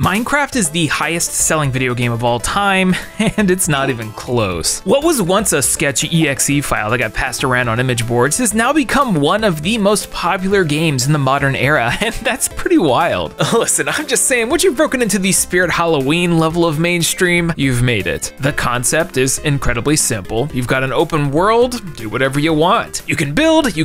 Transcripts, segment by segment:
Minecraft is the highest selling video game of all time, and it's not even close. What was once a sketchy exe file that got passed around on image boards has now become one of the most popular games in the modern era, and that's pretty wild. Listen, I'm just saying, once you've broken into the Spirit Halloween level of mainstream, you've made it. The concept is incredibly simple. You've got an open world, do whatever you want. You can build, you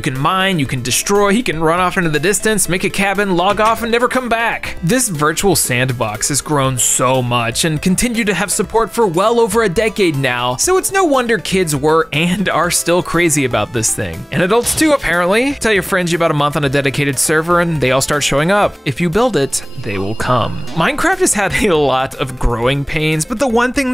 can mine, you can destroy, you can run off into the distance, make a cabin, log off, and never come back. This virtual sandbox Box has grown so much and continued to have support for well over a decade now, so it's no wonder kids were and are still crazy about this thing. And adults too, apparently. Tell your friends you about a month on a dedicated server and they all start showing up. If you build it, they will come. Minecraft has had a lot of growing pains, but the one thing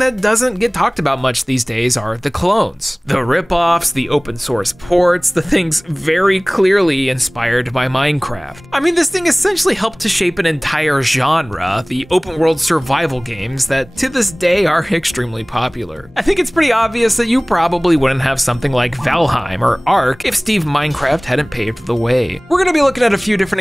that doesn't get talked about much these days are the clones. The ripoffs, the open source ports, the things very clearly inspired by Minecraft. I mean, this thing essentially helped to shape an entire genre, the open world survival games that to this day are extremely popular. I think it's pretty obvious that you probably wouldn't have something like Valheim or Ark if Steve Minecraft hadn't paved the way. We're gonna be looking at a few different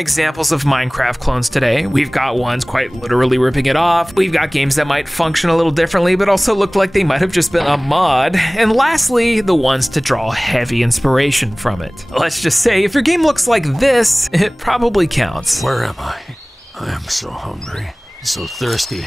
examples of Minecraft clones today. We've got ones quite literally ripping it off. We've got games that might function a little differently, but also look like they might have just been a mod. And lastly, the ones to draw heavy inspiration from it. Let's just say, if your game looks like this, it probably counts. Where am I? I am so hungry. So thirsty.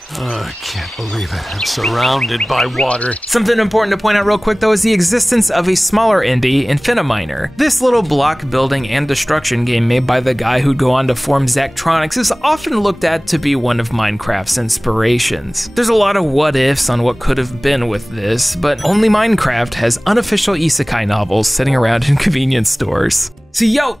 Oh, I can't believe it. I'm surrounded by water. Something important to point out real quick though is the existence of a smaller indie, Infiniminer. This little block building and destruction game made by the guy who'd go on to form Zachtronics is often looked at to be one of Minecraft's inspirations. There's a lot of what ifs on what could have been with this, but only Minecraft has unofficial isekai novels sitting around in convenience stores. So yo,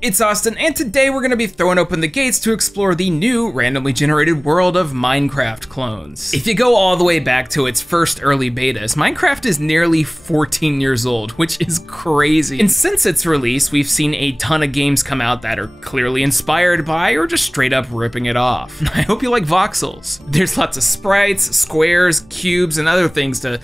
it's Austin, and today we're gonna be throwing open the gates to explore the new randomly generated world of Minecraft clones. If you go all the way back to its first early betas, Minecraft is nearly 14 years old, which is crazy. And since its release, we've seen a ton of games come out that are clearly inspired by or just straight up ripping it off. I hope you like voxels. There's lots of sprites, squares, cubes, and other things to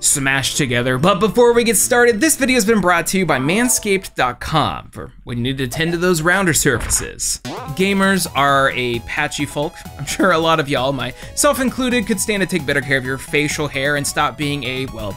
smash together. But before we get started, this video has been brought to you by manscaped.com for when you need to tend to those rounder surfaces. Gamers are a patchy folk. I'm sure a lot of y'all, myself included, could stand to take better care of your facial hair and stop being a, well,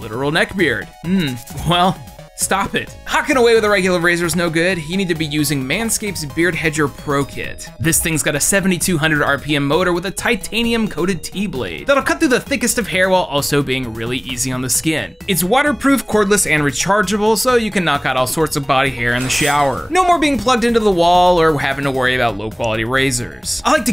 literal neckbeard. Hmm, well, Stop it. Hocking away with a regular razor is no good. You need to be using Manscaped's Beard Hedger Pro Kit. This thing's got a 7200 RPM motor with a titanium coated T-blade that'll cut through the thickest of hair while also being really easy on the skin. It's waterproof, cordless, and rechargeable, so you can knock out all sorts of body hair in the shower. No more being plugged into the wall or having to worry about low quality razors. I like to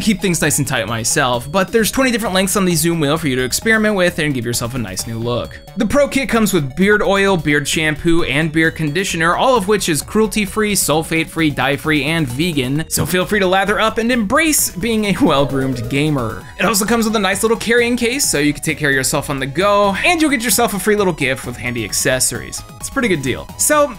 keep things nice and tight myself, but there's 20 different lengths on the zoom wheel for you to experiment with and give yourself a nice new look. The Pro Kit comes with beard oil, beard shampoo, and beard conditioner, all of which is cruelty-free, sulfate-free, dye-free, and vegan, so feel free to lather up and embrace being a well-groomed gamer. It also comes with a nice little carrying case, so you can take care of yourself on the go, and you'll get yourself a free little gift with handy accessories. It's a pretty good deal. So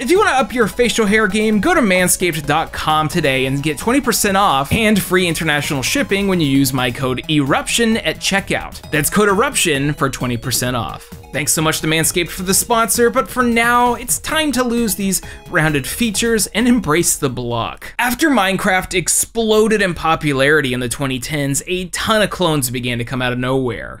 if you wanna up your facial hair game, go to manscaped.com today and get 20% off and free international shipping when you use my code ERUPTION at checkout. That's code ERUPTION for 20% off. Thanks so much to Manscaped for the sponsor, but for now, it's time to lose these rounded features and embrace the block. After Minecraft exploded in popularity in the 2010s, a ton of clones began to come out of nowhere.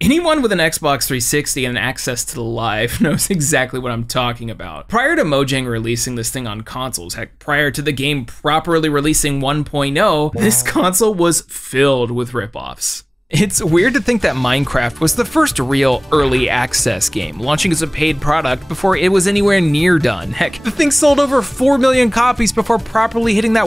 Anyone with an Xbox 360 and access to the live knows exactly what I'm talking about. Prior to Mojang releasing this thing on consoles, heck, prior to the game properly releasing 1.0, this console was filled with ripoffs. It's weird to think that Minecraft was the first real early access game, launching as a paid product before it was anywhere near done. Heck, the thing sold over 4 million copies before properly hitting that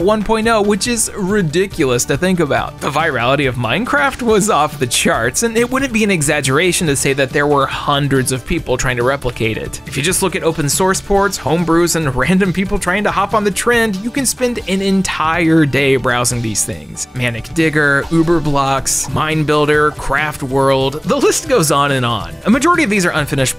1.0, which is ridiculous to think about. The virality of Minecraft was off the charts, and it wouldn't be an exaggeration to say that there were hundreds of people trying to replicate it. If you just look at open source ports, homebrews, and random people trying to hop on the trend, you can spend an entire day browsing these things. Manic Digger, Uber Blocks, Mine Builder, Craft World, the list goes on and on. A majority of these are unfinished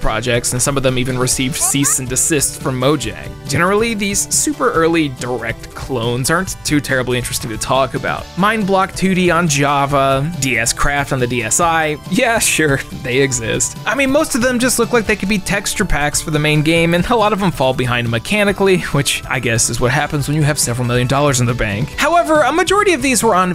projects, and some of them even received cease and desist from Mojang. Generally, these super early direct clones aren't too terribly interesting to talk about. Mineblock 2D on Java, DS Craft on the DSi, yeah, sure, they exist. I mean, most of them just look like they could be texture packs for the main game, and a lot of them fall behind mechanically, which I guess is what happens when you have several million dollars in the bank. However, a majority of these were on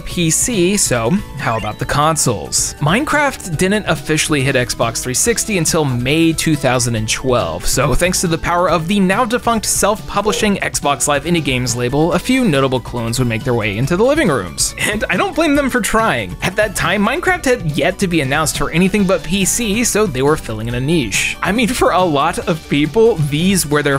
PC, so how about the console? Voxels. Minecraft didn't officially hit Xbox 360 until May 2012, so thanks to the power of the now defunct self-publishing Xbox Live Indie Games label, a few notable clones would make their way into the living rooms. And I don't blame them for trying. At that time, Minecraft had yet to be announced for anything but PC, so they were filling in a niche. I mean, for a lot of people, these were their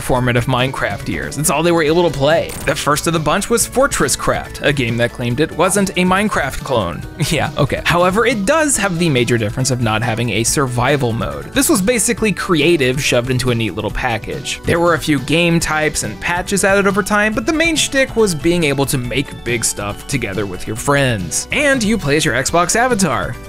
formative Minecraft years. It's all they were able to play. The first of the bunch was Fortress Craft, a game that claimed it wasn't a Minecraft clone. Yeah, okay. However, it does have the major difference of not having a survival mode. This was basically creative shoved into a neat little package. There were a few game types and patches added over time, but the main shtick was being able to make big stuff together with your friends. And you play as your Xbox avatar.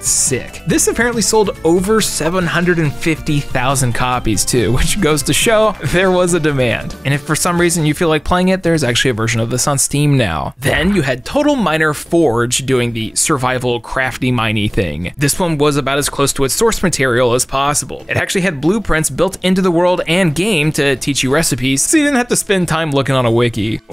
Sick. This apparently sold over 750,000 copies too, which goes to show there was a demand. And if for some reason you feel like playing it, there's actually a version of this on Steam now. Then you had Total Miner Forge doing the survival crafty miney thing. This one was about as close to its source material as possible. It actually had blueprints built into the world and game to teach you recipes, so you didn't have to spend time looking on a wiki.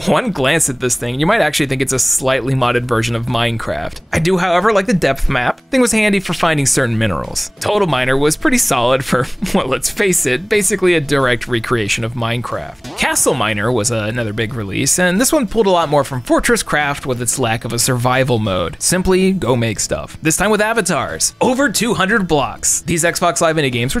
One glance at this thing, you might actually think it's a slightly modded version of Minecraft. I do, however, like the depth map. Thing was handy for finding certain minerals. Total Miner was pretty solid for, well, let's face it, basically a direct recreation of Minecraft. Castle Miner was another big release, and this one pulled a lot more from Fortress Craft with its lack of a survival mode. Simply go make stuff. This time with avatars. Over 200 blocks. These Xbox Live Indie games were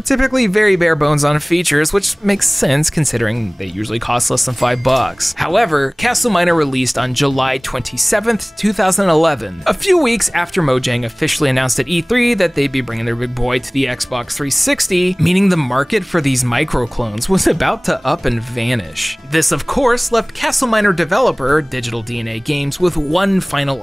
typically very bare bones on features, which makes sense considering they usually cost less than 5 bucks. However, Castle Miner released on July 27th, 2011, a few weeks after Mojang officially announced at E3 that they'd be bringing their big boy to the Xbox 360, meaning the market for these microclones was about to up and vanish. This, of course, left Castle Miner developer Digital DNA Games with one final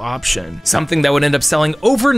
option, something that would end up selling over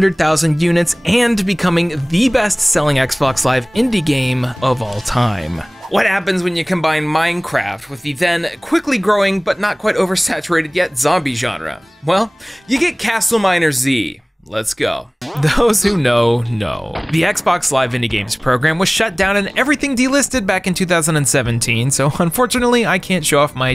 900,000 units and becoming the best-selling Xbox Live indie game of all time. What happens when you combine Minecraft with the then quickly growing but not quite oversaturated yet zombie genre? Well, you get Castle Miner Z. Let's go. Those who know, know. The Xbox Live Indie Games program was shut down and everything delisted back in 2017, so unfortunately I can't show off my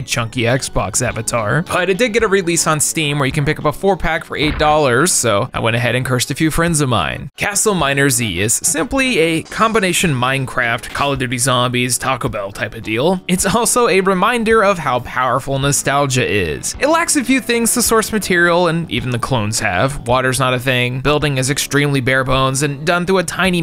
chunky Xbox avatar. But it did get a release on Steam where you can pick up a 4-pack for $8, so I went ahead and cursed a few friends of mine. Castle Miner Z is simply a combination Minecraft, Call of Duty Zombies, Taco Bell type of deal. It's also a reminder of how powerful nostalgia is. It lacks a few things the source material and even the clones have. Water's not a thing, building is extremely bare bones and done through a tiny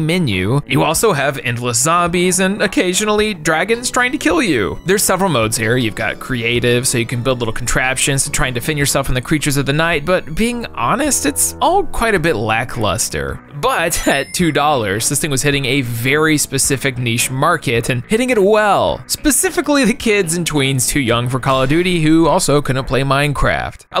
menu. You also have endless zombies and occasionally dragons trying to kill you. There's several modes here. You've got creative, so you can build little contraptions to try and defend yourself from the creatures of the night, but being honest, it's all quite a bit lackluster. But at $2, this thing was hitting a very specific niche market and hitting it well. Specifically the kids and tweens too young for Call of Duty who also couldn't play Minecraft. I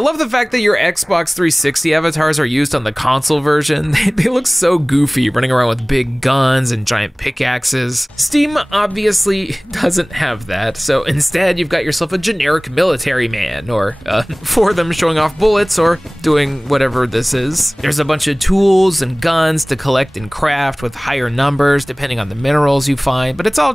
love the fact that your Xbox 360 avatars are used on the console version. They, look so goofy running around with big guns and giant pickaxes. Steam obviously doesn't have that, so instead you've got yourself a generic military man, or uh, four of them showing off bullets or doing whatever this is. There's a bunch of tools and guns to collect and craft with higher numbers depending on the minerals you find, but it's all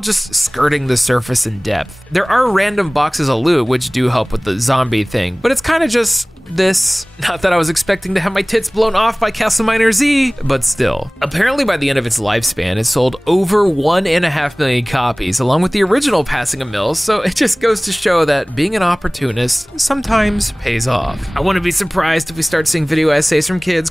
just skirting the surface in depth. There are random boxes of loot which do help with the zombie thing, but it's kind of just this. Not that I was expecting to have my tits blown off by Castle Miner Z, but still. Apparently by the end of its lifespan, it sold over one and a half million copies, along with the original passing of Mills, so it just goes to show that being an opportunist sometimes pays off. I wouldn't be surprised if we start seeing video essays from kids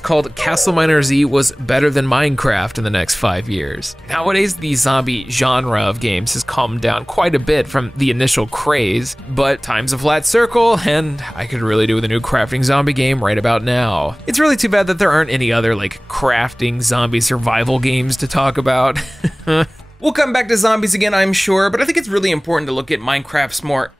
called Castle Miner Z was better than Minecraft in the next five years. Nowadays, the zombie genre of games has calmed down quite a bit from the initial craze, but time's a flat circle, and I could really do with a new craft crafting zombie game right about now. It's really too bad that there aren't any other like crafting zombie survival games to talk about. We'll come back to zombies again, I'm sure, but I think it's really important to look at Minecraft's more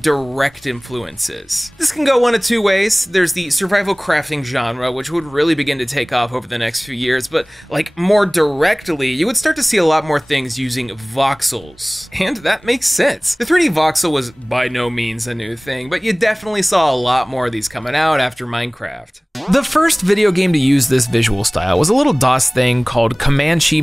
direct influences. This can go one of two ways. There's the survival crafting genre, which would really begin to take off over the next few years, but like more directly, you would start to see a lot more things using voxels. And that makes sense. The 3D voxel was by no means a new thing, but you definitely saw a lot more of these coming out after Minecraft. The first video game to use this visual style was a little DOS thing called Comanche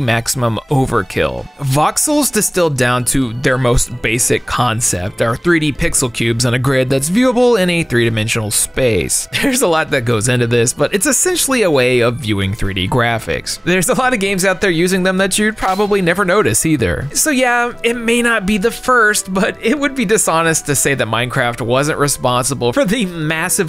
Maximum Overkill. Voxel Voxels distilled down to their most basic concept are 3D pixel cubes on a grid that's viewable in a three-dimensional space. There's a lot that goes into this, but it's essentially a way of viewing 3D graphics. There's a lot of games out there using them that you'd probably never notice either. So yeah, it may not be the first, but it would be dishonest to say that Minecraft wasn't responsible for the massive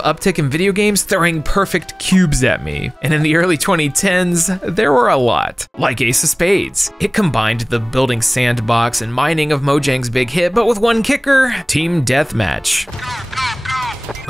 uptick in video games throwing perfect cubes at me. And in the early 2010s, there were a lot. Like Ace of Spades. It combined the building sandbox and mining of Mojang's big hit, but with one kicker, Team Deathmatch.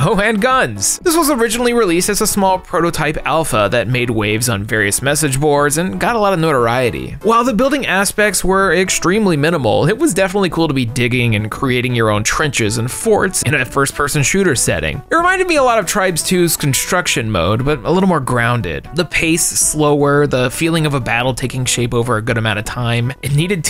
Oh, and guns. This was originally released as a small prototype alpha that made waves on various message boards and got a lot of notoriety. While the building aspects were extremely minimal, it was definitely cool to be digging and creating your own trenches and forts in a first person shooter setting. It reminded me a lot of Tribes 2's construction mode, but a little more grounded. The pace slower, the feeling of a battle taking shape over a good amount of time. It needed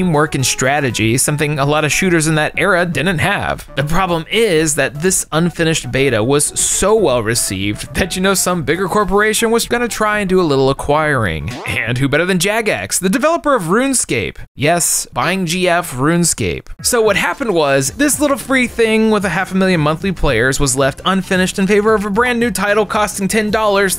teamwork and strategy, something a lot of shooters in that era didn't have. The problem is that this unfinished beta was so well received that you know some bigger corporation was gonna try and do a little acquiring. And who better than Jagex, the developer of RuneScape? Yes, buying GF RuneScape. So what happened was, this little free thing with a half a million monthly players was left unfinished in favor of a brand new title costing $10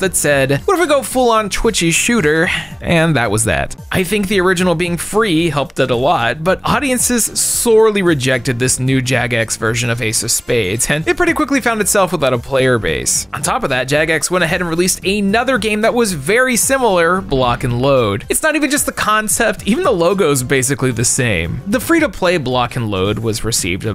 that said, what if we go full on twitchy shooter? And that was that. I think the original being free helped it a lot, but audiences sorely rejected this new Jagex version of Ace of Spades, and it pretty quickly found itself without a player base. On top of that, Jagex went ahead and released another game that was very similar, Block and Load. It's not even just the concept, even the logo is basically the same. The free-to-play Block and Load was received a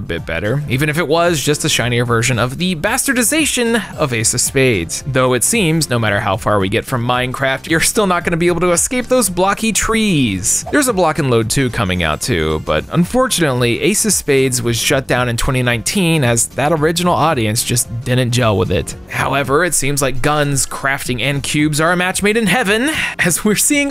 bit better, even if it was just a shinier version of the bastardization of Ace of Spades. Though it seems, no matter how far we get from Minecraft, you're still not gonna be able to escape those blocky trees. There's a Block and Load 2 coming out too, but unfortunately, Ace of Spades was shut down in 2019 as that original audience just didn't gel with it. However, it seems like guns, crafting, and cubes are a match made in heaven, as we're seeing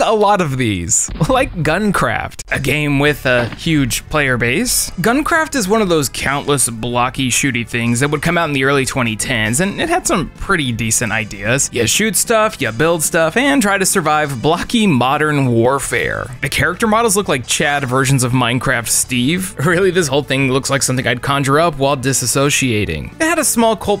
a lot of these, like Guncraft, a game with a huge player base. Guncraft is one of those countless blocky shooty things that would come out in the early 2010s, and it had some pretty decent ideas. You shoot stuff, you build stuff, and try to survive blocky modern warfare. The character models look like Chad versions of Minecraft Steve. Really, this whole thing looks like something I'd conjure up while disassociating. It had a small cult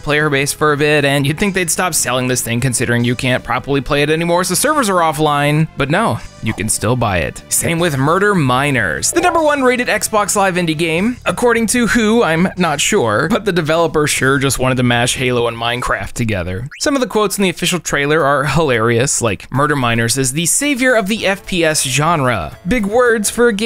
player base for a bit, and you'd think they'd stop selling this thing considering you can't properly play it anymore so servers are offline, but no, you can still buy it. Same with Murder Miners, the number one rated Xbox Live indie game. According to who, I'm not sure, but the developer sure just wanted to mash Halo and Minecraft together. Some of the quotes in the official trailer are hilarious, like Murder Miners is the savior of the FPS genre. Big words for a game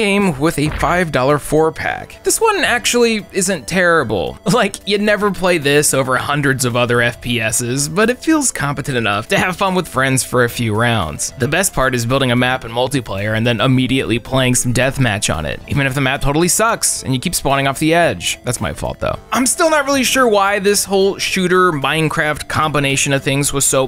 with a $5 four pack. This one actually isn't terrible. Like, you'd never play this over hundreds of other FPSs, but it feels competent enough to have fun with friends for a few rounds. The best part is building a map in multiplayer and then immediately playing some deathmatch on it, even if the map totally sucks and you keep spawning off the edge. That's my fault though. I'm still not really sure why this whole shooter Minecraft combination of things was so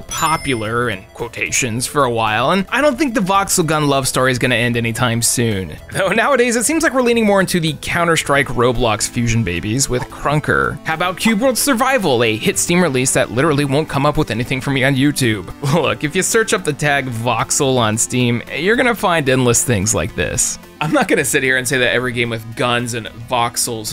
popular in quotations for a while, and I don't think the voxel gun love story is gonna end anytime soon. Though nowadays it seems like we're leaning more into the Counter-Strike Roblox fusion babies with Krunker. How about Cube World Survival, a hit Steam release that literally won't come up with anything for me on YouTube? Look, if you search up the tag voxel on Steam, you're gonna find endless things like this. I'm not gonna sit here and say that every game with guns and voxels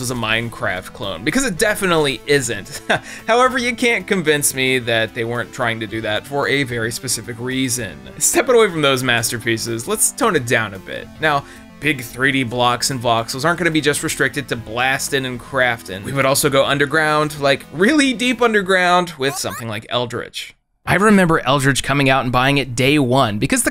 is a Minecraft clone, because it definitely isn't. However, you can't convince me that they weren't trying to do that for a very specific reason. Stepping away from those masterpieces, let's tone it down a bit. Now, big 3D blocks and voxels aren't going to be just restricted to blasting and crafting. We would also go underground, like really deep underground, with something like Eldritch. I remember Eldritch coming out and buying it day one because the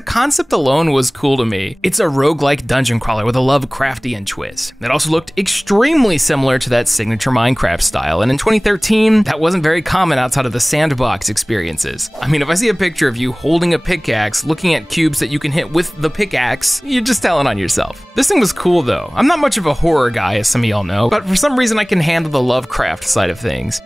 concept alone was cool to me. It's a roguelike dungeon crawler with a Lovecraftian twist. It also looked extremely similar to that signature Minecraft style, and in 2013, that wasn't very common outside of the sandbox experiences. I mean, if I see a picture of you holding a pickaxe, looking at cubes that you can hit with the pickaxe, you're just telling on yourself. This thing was cool though. I'm not much of a horror guy, as some of y'all know, but for some reason I can handle the Lovecraft side of things.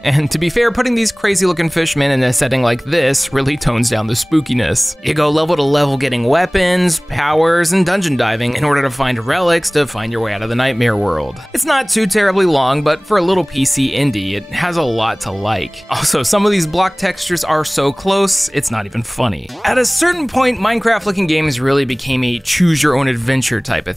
And to be fair, putting these crazy looking fishmen in a setting like this this really tones down the spookiness. You go level to level getting weapons, powers, and dungeon diving in order to find relics to find your way out of the nightmare world. It's not too terribly long, but for a little PC indie, it has a lot to like. Also, some of these block textures are so close, it's not even funny. At a certain point, Minecraft looking games really became a choose your own adventure type of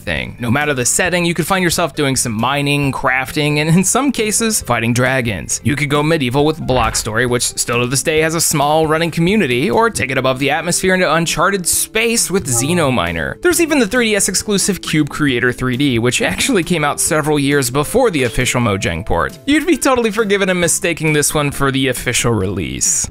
thing. No matter the setting, you could find yourself doing some mining, crafting, and in some cases, fighting dragons. You could go medieval with Block Story, which still to this day has a small running community, or take it above the atmosphere into uncharted space with Xenominer. There's even the 3DS exclusive Cube Creator 3D, which actually came out several years before the official Mojang port. You'd be totally forgiven in mistaking this one for the official release.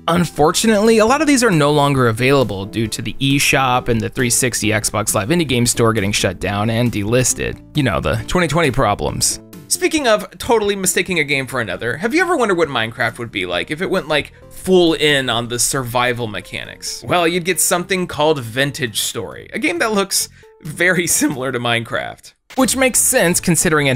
Unfortunately, a lot of these are no longer available due to the eShop and the 360 Xbox Live Indie Game Store getting shut down and delisted. You know, the 2020 problems. Speaking of totally mistaking a game for another, have you ever wondered what Minecraft would be like if it went like full in on the survival mechanics? Well, you'd get something called Vintage Story, a game that looks very similar to Minecraft. Which makes sense considering it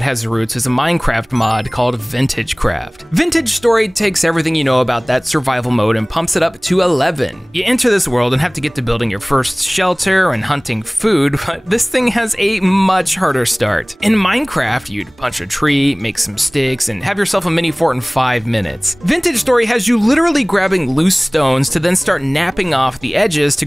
has roots as a Minecraft mod called Vintage Craft. Vintage Story takes everything you know about that survival mode and pumps it up to 11. You enter this world and have to get to building your first shelter and hunting food, but this thing has a much harder start. In Minecraft, you'd punch a tree, make some sticks, and have yourself a mini fort in 5 minutes. Vintage Story has you literally grabbing loose stones to then start knapping off the edges to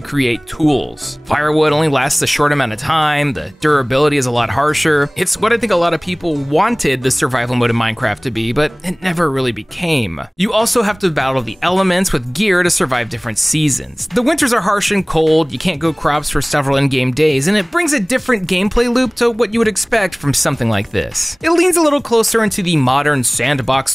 create tools. Firewood only lasts a short amount of time, the durability is a lot harsher, it's what I think a lot of people wanted the survival mode in Minecraft to be, but it never really became. You also have to battle the elements with gear to survive different seasons. The winters are harsh and cold, you can't go crops for several in-game days, and it brings a different gameplay loop to what you would expect from something like this. It leans a little closer into the modern sandbox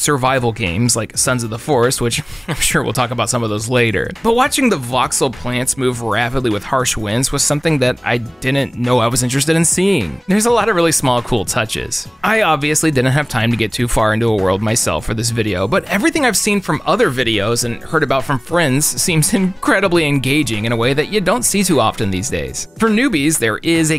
survival games like Sons of the Forest, which I'm sure we'll talk about some of those later. But watching the voxel plants move rapidly with harsh winds was something that I didn't know I was interested in seeing. There's a lot of really small cool touches. I obviously didn't have time to get too far into a world myself for this video, but everything I've seen from other videos and heard about from friends seems incredibly engaging in a way that you don't see too often these days. For newbies, there is a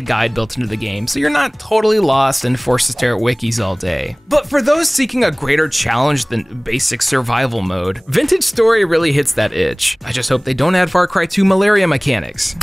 guide built into the game, so you're not totally lost and forced to stare at wikis all day. But for those seeking a greater challenge than basic survival mode, Vintage Story really hits that itch. I just hope they don't add Far Cry 2 malaria mechanics.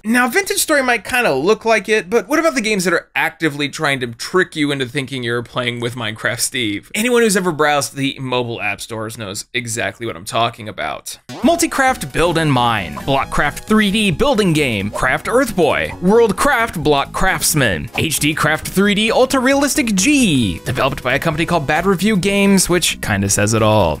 Now, Vintage Story might kind of look like it, but what about the games that are actively trying to trick you into thinking you're playing with Minecraft Steve? Anyone who's ever browsed the mobile app stores knows exactly what I'm talking about. Multicraft Build and Mine, Blockcraft 3D Building Game, Craft Earthboy, Worldcraft Block Craftsman, HD Craft 3D Ultra Realistic G, developed by a company called Bad Review Games, which kinda says it all.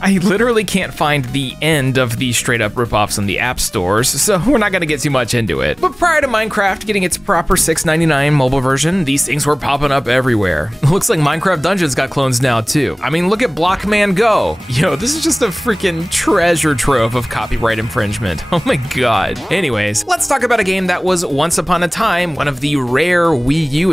I literally can't find the end of these straight up ripoffs in the app stores, so we're not gonna get too much into it. But prior to Minecraft getting its proper $6.99 mobile version, these things were popping up everywhere. Looks like Minecraft Dungeons got clones now too. I mean, look at Blockman Go. Yo, this is just a freaking treasure trove of copyright infringement. Oh my god. Anyways, let's talk about a game that was once upon a time one of the rare Wii U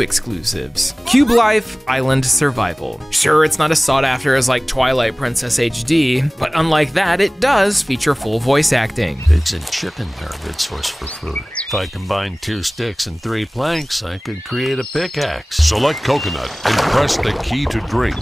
exclusives. Cube Life Island Survival. Sure, it's not as sought after as like Twilight Princess HD, but unlike that, it does feature full voice acting. It's a are a good source for food. If I combine two sticks and three planks, I could create a pickaxe. Select coconut and press the key to drink.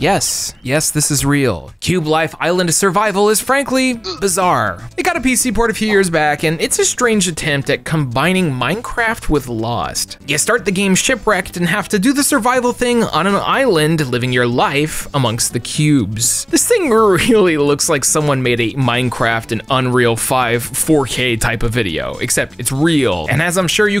Yes, yes, this is real. Cube Life Island Survival is frankly bizarre. It got a PC port a few years back, and it's a strange attempt at combining Minecraft with Lost. You start the game shipwrecked and have to do the survival thing on an island, living your life amongst the cubes. This thing really looks like someone made a Minecraft and Unreal 5 4K type of video, except it's real, and as I'm sure you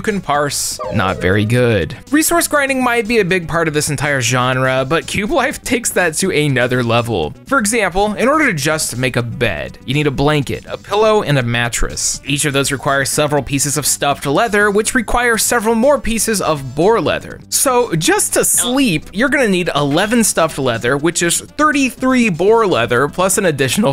can parse, not very good. Resource grinding might be a big part of this entire genre, but Cube Life takes that to another level. For example, in order to just make a bed, you need a blanket, a pillow, and a mattress. Each of those requires several pieces of stuffed leather, which require several more pieces of boar leather. So just to sleep, you're gonna need 11 stuffed leather, which is 33 boar leather, plus an additional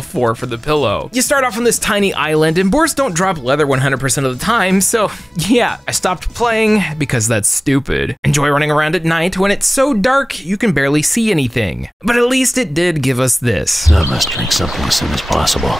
four for the pillow. You start off on this tiny island, and boars don't drop leather 100% of the time, so yeah, I stopped playing because that's stupid. Enjoy running around at night when it's so dark you can barely see anything. But at least it did give us this. I must drink something as soon as possible.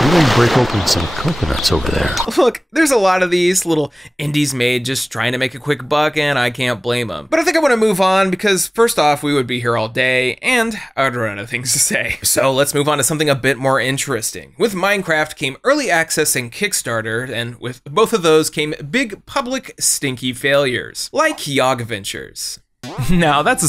I'm going to break open some coconuts over there. Look, there's a lot of these little indies made just trying to make a quick buck, and I can't blame them. But I think I want to move on because, first off, we would be here all day, and I would run out of things to say. So let's move on to something a bit more interesting. With Minecraft came early access and Kickstarter, and with both of those came big public stinky failures, like Yog Ventures. Now, that's a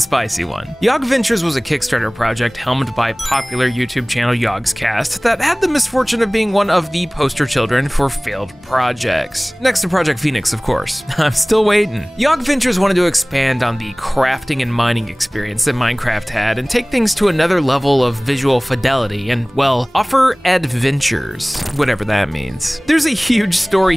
spicy one. Yog Ventures was a Kickstarter project helmed by popular YouTube channel Yogscast that had the misfortune of being one of the poster children for failed projects. Next to Project Phoenix, of course. I'm still waiting. Yog Ventures wanted to expand on the crafting and mining experience that Minecraft had and take things to another level of visual fidelity and, well, offer adventures, whatever that means. There's a huge story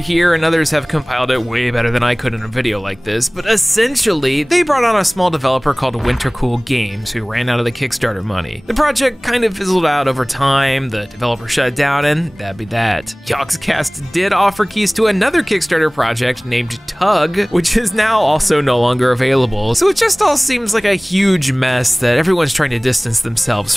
here, and others have compiled it way better than I could in a video like this, but essentially, they brought on a small developer called Winterkewl Games who ran out of the Kickstarter money. The project kind of fizzled out over time, the developer shut down, and that'd be that. Yogscast did offer keys to another Kickstarter project named Tug, which is now also no longer available, so it just all seems like a huge mess that everyone's trying to distance themselves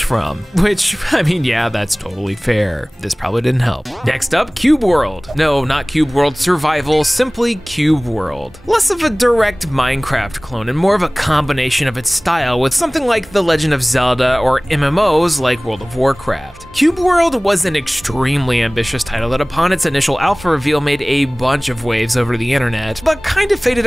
from. Which, I mean, yeah, that's totally fair. This probably didn't help. Next up, Cube World. No, not Cube World Survival, simply Cube World. Less of a direct Minecraft clone and more of a combination of its style with something like The Legend of Zelda or MMOs like World of Warcraft. Cube World was an extremely ambitious title that upon its initial alpha reveal made a bunch of waves over the internet, but kind of faded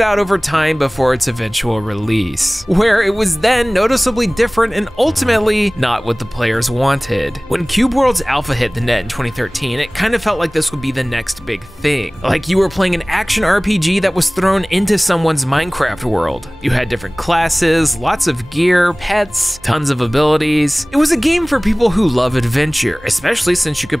out over time before its eventual release, where it was then noticeably different and ultimately not what the players wanted. When Cube World's alpha hit the net in 2013, it kind of felt like this would be the next big thing. Like you were playing an action RPG that was thrown into someone's Minecraft world. You had different classes, lots of gear, pets, tons of abilities. It was a game for people who love adventure, especially since you could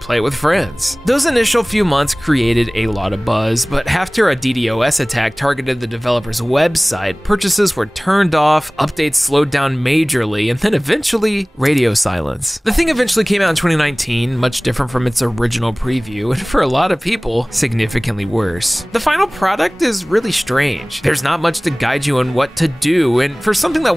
play it with friends. Those initial few months created a lot of buzz, but after a DDoS attack targeted the developer's website, purchases were turned off, updates slowed down majorly, and then eventually, radio silence. The thing eventually came out in 2019, much different from its original preview, and for a lot of people, significantly worse. The final product is really strange. There's not much to guide you on what to do, and for something that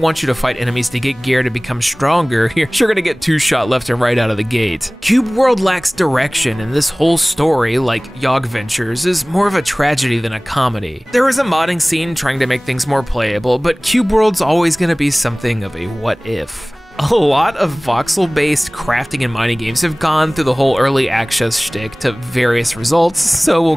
wants you to fight enemies to get gear to become stronger, you're sure gonna get two shot left and right out of the gate. Cube World lacks direction, and this whole story, like Yog Ventures, is more of a tragedy than a comedy. There is a modding scene trying to make things more playable, but Cube World's always gonna be something of a what if. A lot of voxel-based crafting and mining games have gone through the whole early access shtick to various results, so we'll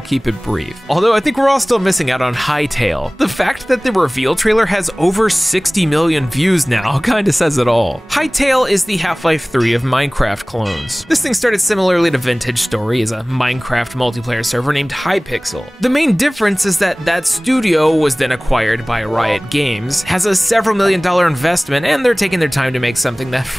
keep it brief. Although I think we're all still missing out on Hytale. The fact that the reveal trailer has over 60 million views now kinda says it all. Hytale is the Half-Life 3 of Minecraft clones. This thing started similarly to Vintage Story as a Minecraft multiplayer server named Hypixel. The main difference is that that studio was then acquired by Riot Games, has a several million dollar investment, and they're taking their time to make some something that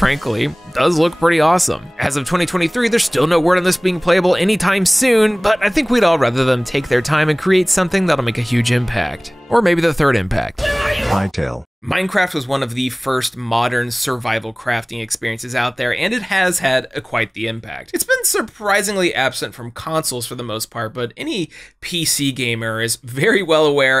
frankly does look pretty awesome. As of 2023, there's still no word on this being playable anytime soon, but I think we'd all rather them take their time and create something that'll make a huge impact. Or maybe the third impact. Hytale. Minecraft was one of the first modern survival crafting experiences out there, and it has had a, quite the impact. It's been surprisingly absent from consoles for the most part, but any PC gamer is very well aware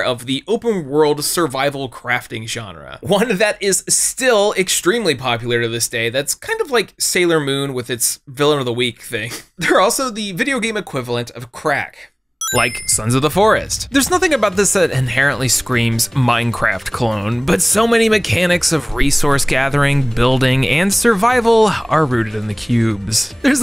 of the open world survival crafting genre. One that is still extremely popular to this day, that's kind of like Sailor Moon with its villain of the week thing. They're also the video game equivalent of crack like Sons of the Forest. There's nothing about this that inherently screams Minecraft clone, but so many mechanics of resource gathering, building, and survival are rooted in the cubes. There's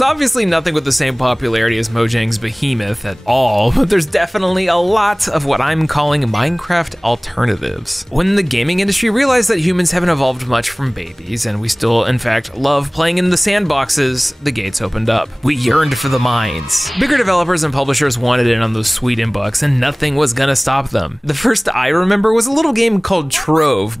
obviously nothing with the same popularity as Mojang's Behemoth at all, but there's definitely a lot of what I'm calling Minecraft alternatives. When the gaming industry realized that humans haven't evolved much from babies, and we still, in fact, love playing in the sandboxes, the gates opened up. We yearned for the mines. Bigger developers and publishers wanted in on those sweet bucks, and nothing was gonna stop them. The first I remember was a little game called Trove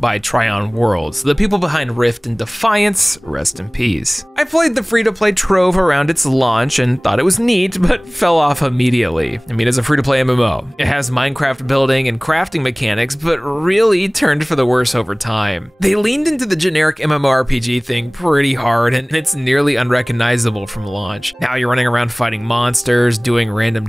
by Trion Worlds, the people behind Rift and Defiance, rest in peace. I played the free-to-play Trove around its launch and thought it was neat, but fell off immediately. I mean, it's a free-to-play MMO. It has Minecraft building and crafting mechanics, but really turned for the worse over time. They leaned into the generic MMORPG thing pretty hard, and it's nearly unrecognizable from launch. Now you're running around fighting monsters, doing random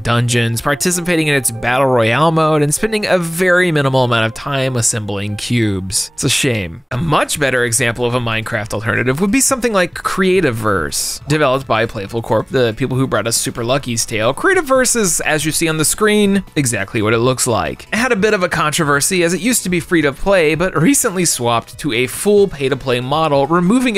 dungeons, participating in its battle royale mode, and spending a very minimal amount of time assembling cubes. It's a shame. A much better example of a Minecraft alternative would be something like Creativerse, developed by Playful Corp, the people who brought us Super Lucky's Tale. Creativerse is, as you see on the screen, exactly what it looks like. It had a bit of a controversy as it used to be free to play, but recently swapped to a full pay to play model, removing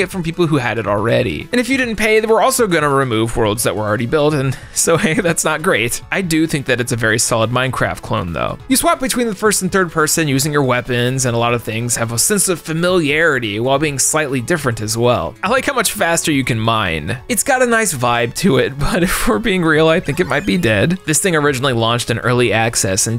it from people who had it already. And if you didn't pay, they were also going to remove worlds that were already built, and so hey, that's not great. I do think that it's a very solid Minecraft clone though. You swap between the first and third person using your weapons, and a lot of things have a sense of familiarity while being slightly different as well. I like how much faster you can mine. It's got a nice vibe to it, but if we're being real, I think it might be dead. This thing originally launched in early access in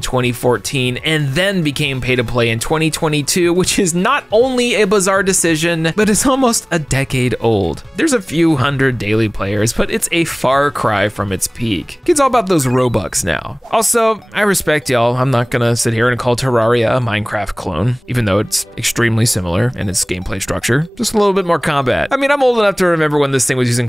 2014 and then became pay to play in 2022, which is not only a bizarre decision, but is almost a decade old. There's a few hundred daily players, but it's a far cry from its peak. It's all about those Robux now. Also, I respect y'all. I'm not gonna sit here and call Terraria a Minecraft clone, even though it's extremely similar in its gameplay structure. Just a little bit more combat. I mean, I'm old enough to remember when this thing was using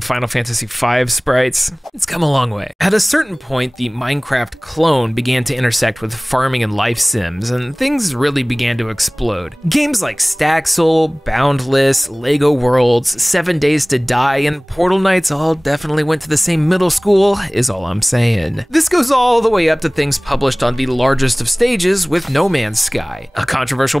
Final Fantasy V sprites. It's come a long way. At a certain point, the Minecraft clone began to intersect with farming and life sims, and things really began to explode. Games like Staxel, Boundless, Lego Worlds, Seven Days to Die, and Portal Knights all definitely went to the same middle school, is all I'm saying. This goes all the way up to things published on the largest of stages with No Man's Sky. A controversial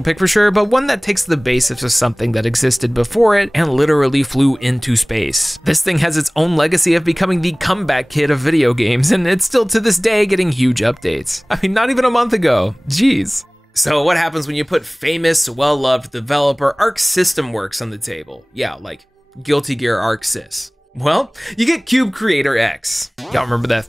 pick for sure, but one that takes the basis of something that existed before it and literally flew into space. This thing has its own legacy of becoming the comeback kid of video games, and it's still to this day getting huge updates. I mean, not even a month ago. Jeez. So what happens when you put famous, well-loved developer Arc System Works on the table? Yeah, like Guilty Gear Arc Sys. Well, you get Cube Creator X. Y'all remember that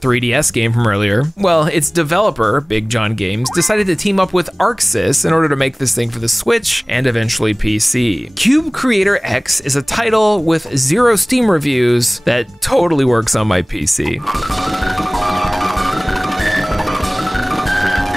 3DS game from earlier? Well, its developer, Big John Games, decided to team up with ArcSys in order to make this thing for the Switch and eventually PC. Cube Creator X is a title with zero Steam reviews that totally works on my PC.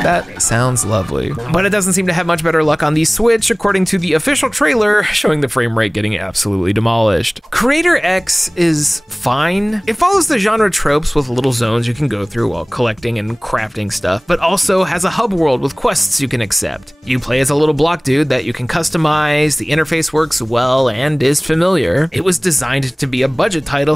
That sounds lovely. But it doesn't seem to have much better luck on the Switch, according to the official trailer, showing the frame rate getting absolutely demolished. Creator X is fine. It follows the genre tropes with little zones you can go through while collecting and crafting stuff, but also has a hub world with quests you can accept. You play as a little block dude that you can customize, the interface works well and is familiar. It was designed to be a budget title,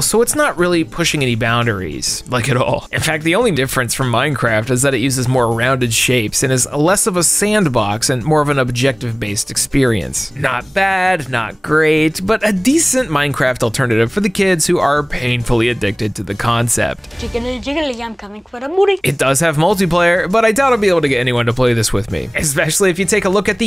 so it's not really pushing any boundaries, like at all. In fact, the only difference from Minecraft is that it uses more rounded shapes and is less of a sandbox and more of an objective based experience. Not bad, not great, but a decent Minecraft alternative for the kids who are painfully addicted to the concept. Jiggly jiggly, I'm coming for the booty. It does have multiplayer, but I doubt I'll be able to get anyone to play this with me. Especially if you take a look at the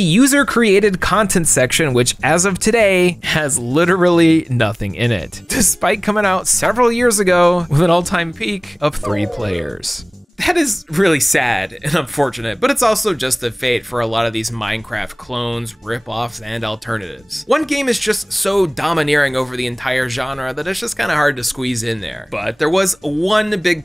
user created content section, which as of today has literally nothing in it, despite coming out several years ago with an all time peak of three players. That is really sad and unfortunate, but it's also just the fate for a lot of these Minecraft clones, ripoffs, and alternatives. One game is just so domineering over the entire genre that it's just kind of hard to squeeze in there. But there was one big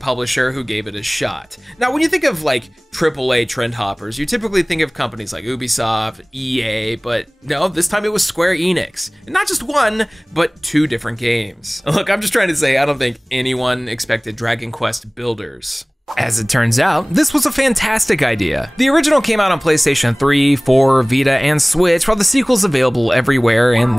publisher who gave it a shot. Now, when you think of like AAA trend hoppers, you typically think of companies like Ubisoft, EA, but no, this time it was Square Enix. And not just one, but two different games. Look, I'm just trying to say I don't think anyone expected Dragon Quest Builders. As it turns out, this was a fantastic idea. The original came out on PlayStation 3, 4, Vita, and Switch, while the sequel's available everywhere, and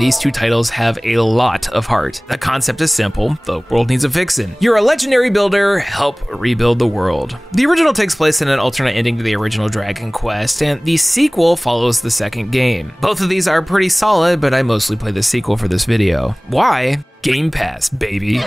these two titles have a lot of heart. The concept is simple, the world needs a fixin'. You're a legendary builder, help rebuild the world. The original takes place in an alternate ending to the original Dragon Quest, and the sequel follows the second game. Both of these are pretty solid, but I mostly play the sequel for this video. Why? Game Pass, baby.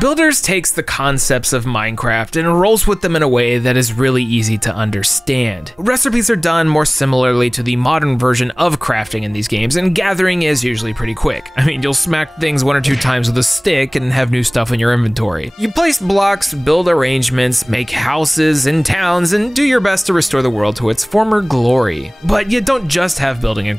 Builders takes the concepts of Minecraft and rolls with them in a way that is really easy to understand. Recipes are done more similarly to the modern version of crafting in these games, and gathering is usually pretty quick. I mean, you'll smack things one or two times with a stick and have new stuff in your inventory. You place blocks, build arrangements, make houses and towns, and do your best to restore the world to its former glory. But you don't just have building and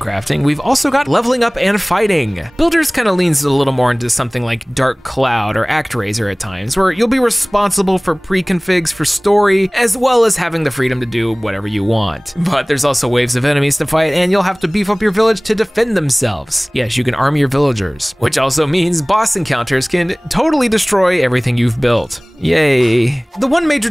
crafting, we've also got leveling up and fighting. Builders kind of leans a little more into something like Dark Cloud or Act At times, where you'll be responsible for pre-configs for story, as well as having the freedom to do whatever you want. But there's also waves of enemies to fight, and you'll have to beef up your village to defend themselves. Yes, you can arm your villagers, which also means boss encounters can totally destroy everything you've built. Yay. The one major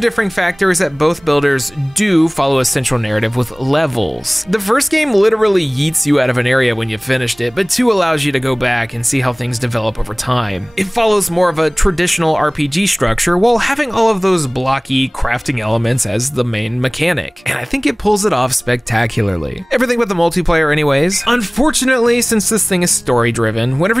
differing factor is that both builders do follow a central narrative with levels. The first game literally yeets you out of an area when you've finished it, but 2 allows you to go back and see how things develop over time. It follows more of a traditional RPG structure while having all of those blocky crafting elements as the main mechanic, and I think it pulls it off spectacularly. Everything but the multiplayer anyways. Unfortunately, since this thing is story driven, whenever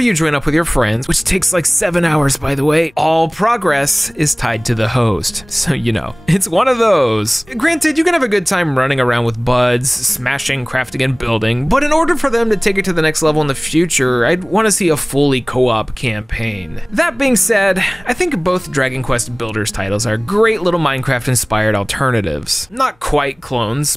you join up with your friends, which takes like 7 hours by the way, all progress is tied to the host. So, you know, it's one of those. Granted, you can have a good time running around with buds, smashing, crafting, and building, but in order for them to take it to the next level in the future, I'd want to see a fully co-op campaign. That being said, I think both Dragon Quest Builders titles are great little Minecraft-inspired alternatives. Not quite clones,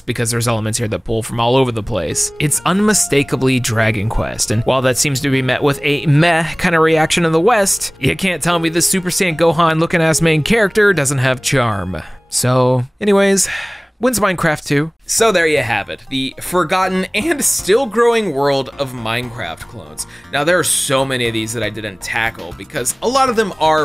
because there's elements here that pull from all over the place. It's unmistakably Dragon Quest, and while that seems to be met with a meh kind of reaction in the West, you can't tell me this Super Saiyan Gohan looking ass main character doesn't have charm. So, anyways, when's Minecraft 2? So there you have it, the forgotten and still growing world of Minecraft clones. Now there are so many of these that I didn't tackle because a lot of them are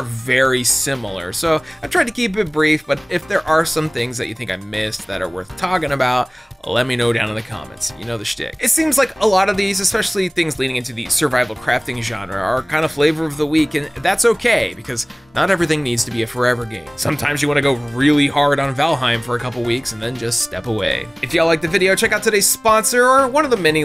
very similar, so I tried to keep it brief, but if there are some things that you think I missed that are worth talking about, let me know down in the comments. You know the shtick. It seems like a lot of these, especially things leading into the survival crafting genre, are kind of flavor of the week, and that's okay, because not everything needs to be a forever game. Sometimes you want to go really hard on Valheim for a couple weeks and then just step away. If y'all liked the video, check out today's sponsor or one of the many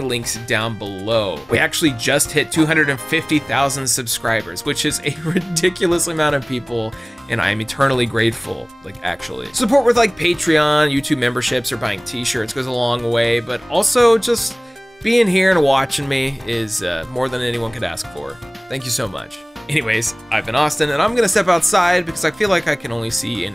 links down below. We actually just hit 250,000 subscribers, which is a ridiculous amount of people, and I am eternally grateful, like actually. Support with like Patreon, YouTube memberships, or buying t-shirts goes a long way, but also just being here and watching me is uh, more than anyone could ask for. Thank you so much. Anyways, I've been Austin, and I'm gonna step outside because I feel like I can only see in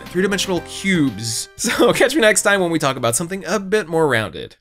three-dimensional cubes. So catch me next time when we talk about something a bit more rounded.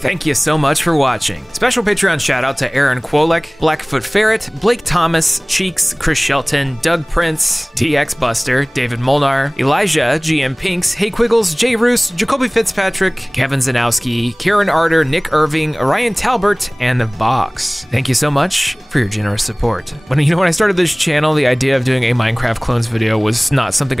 Thank you so much for watching. Special Patreon shout out to Aaron Kwolek, Blackfoot Ferret, Blake Thomas, Cheeks, Chris Shelton, Doug Prince, DX Buster, David Molnar, Elijah, GM Pinks, Hey Quiggles, Jay Roos, Jacoby Fitzpatrick, Kevin Zanowski, Karen Arter, Nick Irving, Ryan Talbert, and The Box. Thank you so much for your generous support. When you know when I started this channel, the idea of doing a Minecraft clones video was not something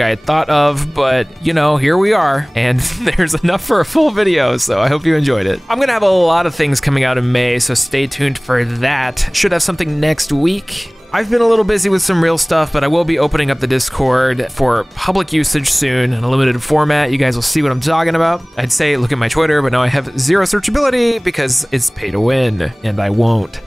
I had thought of, but you know, here we are, and there's enough for a full video, so I hope you enjoyed it. I'm gonna have a lot of things coming out in May, so stay tuned for that. Should have something next week. I've been a little busy with some real stuff, but I will be opening up the Discord for public usage soon in a limited format. You guys will see what I'm talking about. I'd say look at my Twitter, but now I have zero searchability because it's pay to win, and I won't.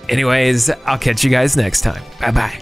Anyways, I'll catch you guys next time. Bye bye.